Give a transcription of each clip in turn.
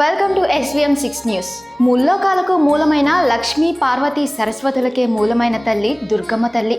Welcome to SVM six news ముల్లోకాలకు మూలమైన లక్ష్మీ పార్వతీ సరస్వతులకే మూలమైన తల్లి దుర్గమ్మ తల్లి.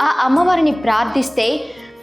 ఆ అమ్మవారిని ప్రార్థిస్తే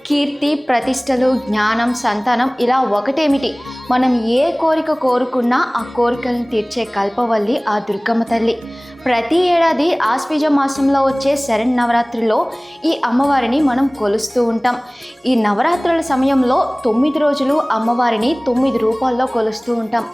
కీర్తి ప్రతిష్టలు జ్ఞానం సంతానం ఇలా ఒకటేమిటి? మనం ఏ కోరిక కోరుకున్నా ఆ కోరికలను తీర్చే కల్పవల్లి ఆ దుర్గమ్మ తల్లి. ప్రతి ఏడాది ఆశ్వీజ మాసంలో వచ్చే శరణ్ నవరాత్రిలో ఈ అమ్మవారిని మనం కొలుస్తూ ఉంటాం. ఈ నవరాత్రుల సమయంలో తొమ్మిది రోజులు అమ్మవారిని తొమ్మిది రూపాల్లో కొలుస్తూ ఉంటాం.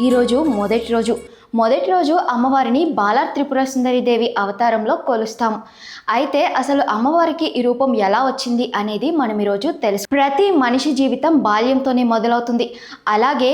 ఈరోజు మొదటి రోజు. మొదటి రోజు అమ్మవారిని బాలా త్రిపుర సుందరి దేవి అవతారంలో కొలుస్తాం. అయితే అసలు అమ్మవారికి ఈ రూపం ఎలా వచ్చింది అనేది మనం ఈరోజు తెలుసు. ప్రతి మనిషి జీవితం బాల్యంతోనే మొదలవుతుంది. అలాగే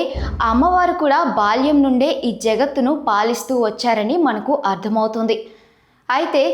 అమ్మవారు కూడా బాల్యం నుండే ఈ జగత్తును పాలిస్తూ వచ్చారని మనకు అర్థమవుతుంది. అయితే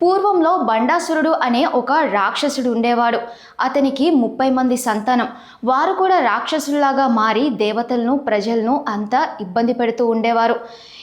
పూర్వంలో బండాసురుడు అనే ఒక రాక్షసుడు ఉండేవాడు. అతనికి ముప్పై మంది సంతానం. వారు కూడా రాక్షసులాగా మారి దేవతలను ప్రజలను అంతా ఇబ్బంది పెడుతూ ఉండేవారు.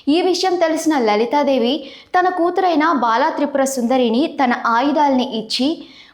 ఈ విషయం తెలిసిన లలితాదేవి తన కూతురైన బాలా త్రిపుర సుందరిని తన ఆయుధాల్ని ఇచ్చి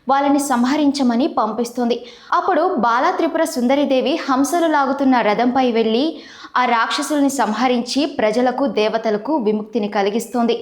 వాళ్ళని సంహరించమని పంపిస్తుంది. అప్పుడు బాలా త్రిపుర సుందరిదేవి హంసలు లాగుతున్న రథంపై వెళ్ళి ఆ రాక్షసుల్ని సంహరించి ప్రజలకు దేవతలకు విముక్తిని కలిగిస్తుంది.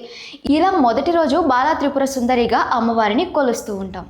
ఇలా మొదటి రోజు బాలా త్రిపుర సుందరిగా అమ్మవారిని కొలుస్తూ ఉంటాం.